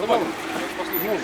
Давайте, послушай,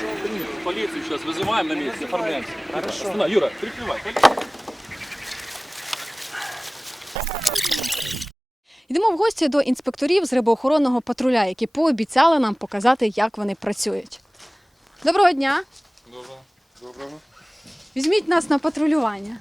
полицию сейчас вызываем на месте, оформляемся. Хорошо. На, Юра, прикрывай. Йдемо в гості до інспекторів з рибоохоронного патруля, які пообіцяли нам показати, як вони працюють. Доброго дня! Доброго. Доброго. Візьміть нас на патрулювання.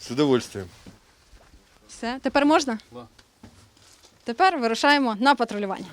С удовольствием. Все, тепер можна? Да. Тепер вирушаємо на патрулювання.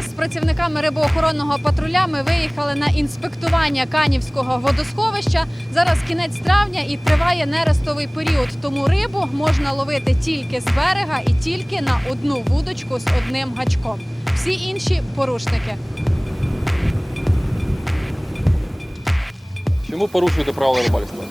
Зараз з працівниками рибоохоронного патруля ми виїхали на інспектування Канівського водосховища. Зараз кінець травня і триває нерестовий період. Тому рибу можна ловити тільки з берега і тільки на одну вудочку з одним гачком. Всі інші порушники. Чому порушуєте правила рибальства?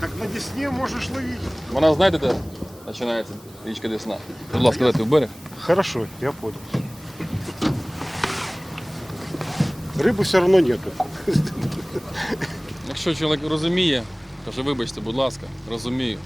Так на Десне можешь ловить. Вона знаєте, де починається річка Десна? Будь ласка, дайте в берег. Хорошо, я понял. Рыбы все равно нету. Якщо чоловік розуміє, каже, вибачте, будь ласка, розумію.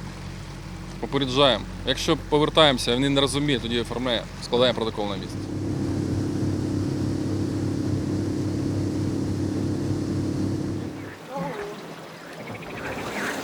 Попереджаємо. Якщо повертаємося, він не розуміє, тоді оформляємо, складаємо протокол на місці.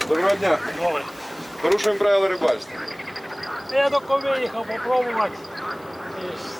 Доброго дня. Порушуємо правила рибальства. Я тільки виїхав попробувати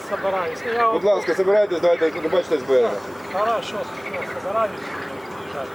собираюсь. Ну, Я Будь ласка, забирайтесь, давайте рибачте з берега. Хорошо, я собираюсь їжджати.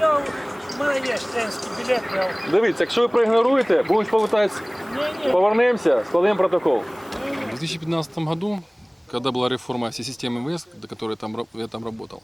Я, у мене є членський білет, я... Дивіться, якщо ви проігноруєте, будемо повертатися, Ні-ні, повернемося, складаємо протокол. В 2015 году, когда была реформа всей системы МВС, до которой там, ра- я там работал,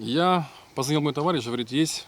я позвонил мой товарищ, говорит, есть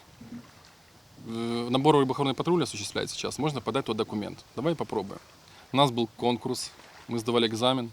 э, набор рыбоохранной патруля осуществляет сейчас, можно подать тот документ. Давай попробуем. У нас был конкурс, мы сдавали экзамен,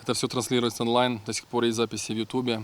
это все транслируется онлайн, до сих пор есть записи в Ютубе.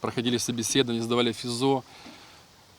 Проходили собеседования, сдавали ФИЗО.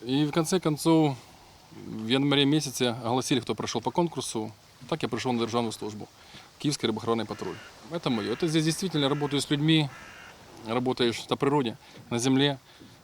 И в конце концов, в январе месяце огласили, кто прошел по конкурсу. Так я пришел на державную службу. Киевский рыбоохранный патруль. Это мое. Это здесь действительно работаю с людьми, работаешь на природе, на земле.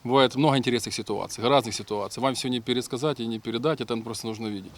Бывает много интересных ситуаций, разных ситуаций. Вам все не пересказать и не передать, это просто нужно видеть.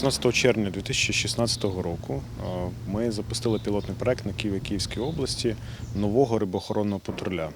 16 червня 2016 року ми запустили пілотний проект на Києві Київській області нового рибоохоронного патруля.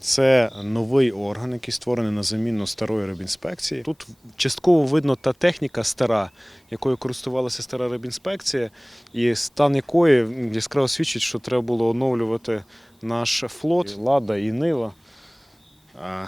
Це новий орган, який створений на заміну старої рибінспекції. Тут частково видно та техніка стара, якою користувалася стара рибінспекція, і стан якої яскраво свідчить, що треба було оновлювати наш флот, лада і нива.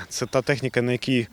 Це та техніка, на якій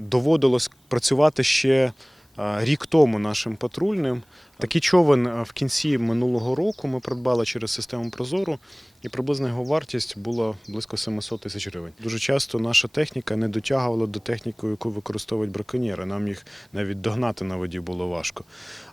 доводилось працювати ще рік тому нашим патрульним. Такий човен в кінці минулого року ми придбали через систему Прозору, і приблизна його вартість була близько 700 тисяч гривень. Дуже часто наша техніка не дотягувала до техніки, яку використовують браконьєри. Нам їх навіть догнати на воді було важко.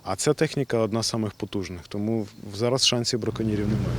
А ця техніка одна з самих потужних, тому зараз шансів браконьєрів немає.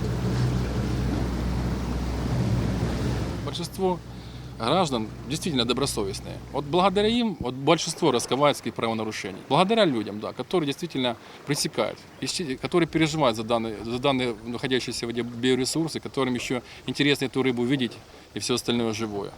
Большинство граждан действительно добросовестные. Вот благодаря им вот большинство раскрывается правонарушений. Благодаря людям, да, которые действительно пресекают, которые переживают за данные, за данные находящиеся в воде биоресурсы, которым еще интересно эту рыбу видеть и все остальное живое.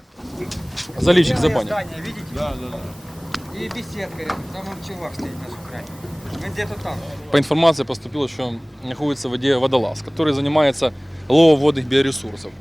Забанил. здание, видите? Да, да, да. И беседка рядом, там он чувак стоит на крайне. Мы где-то там. По информации поступило, что находится в воде водолаз, который занимается ловом водных биоресурсов.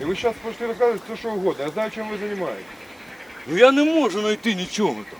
І ви зараз можете розказувати все, що угодно. Я знаю, чим ви займаєтесь. Ну я не можу знайти нічого там.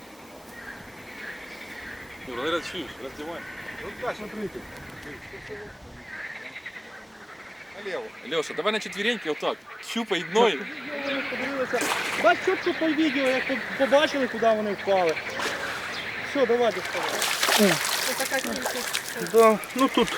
Ну смотрите. Налево. Леша, давай на четвереньки вот так. Щупай дной. Бач, чітко по відео, як по- побачили, куди вони впали. Все, давай доставай. Да, ну тут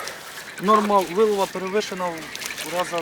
норма вилова перевищена в раза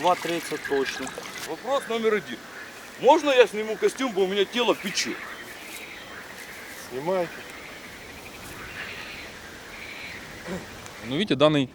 2-30 точно. Вопрос номер один. Можно я сниму костюм, бо у меня тело печет? Знімайте. Ну, видите, данный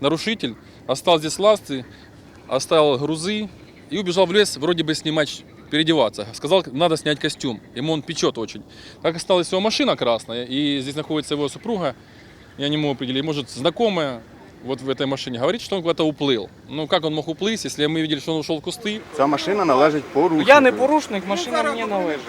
нарушитель оставил здесь ласты, оставил грузы и убежал в лес вроде бы снимать, переодеваться. Сказал, надо снять костюм. Ему он печет очень. Как осталась его машина красная, и здесь находится его супруга, я не могу определить, может, знакомая, вот в этой машине, говорит, что он куда-то уплыл. Ну, как он мог уплыть, если мы видели, что он ушел в кусты? Ця машина належить порушнику. Я не порушник, машина мені належить.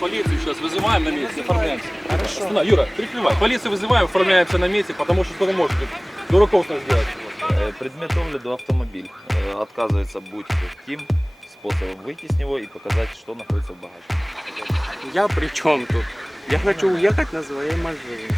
Полицию сейчас вызываем на месте, оформляемся. Хорошо. Юра, прикрывай. Полицию вызываем, оформляемся на месте, потому что что вы можете? Дураков нас сделать. Е, Предмет огляду автомобиль. Е, Отказывается быть каким способом выйти с него и показать, что находится в багажнике. Я при чому тут? Я хочу уїхати на своїй машині.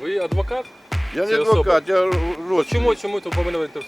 Ви адвокат? Я Це не адвокат, я родственник. Чому, чому це повинно бути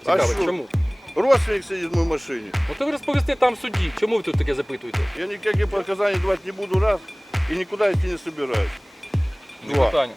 цікаво? що? Чому? Родственник сидит в моей машине. Ну то ви розповісти там в суді. Чому ви тут таке запитуєте? Я никаких показаний давать не буду, раз. И никуда идти не собираюсь. Не Два. питання.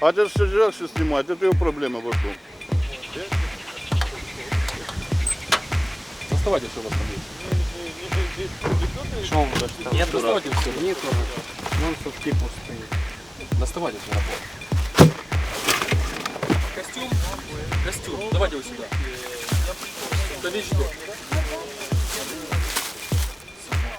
А это все все снимать, это его проблема потом. Доставайте, що у вас там є. Що вам дасте? Нет, доставайте все. Нікого. Вон сутки пустий. Доставайте все набор. Костюм? Костюм. Давайте его сюда. Количество.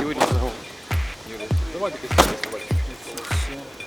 Юрий, здорово. Юрий. Давайте костюм доставайте.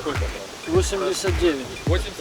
Сколько? 89. 80,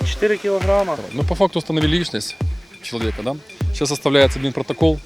да? 4 кілограма. Ну, по факту установили личность человека, да? Сейчас составляется один протокол.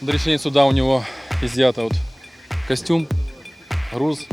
До решения суда у него изъято вот костюм, груз,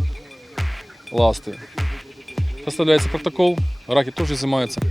ласты. Составляется протокол, раки тоже изымаются,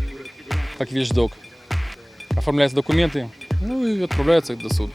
как вещдок. Оформляются документы, ну и отправляются до суда.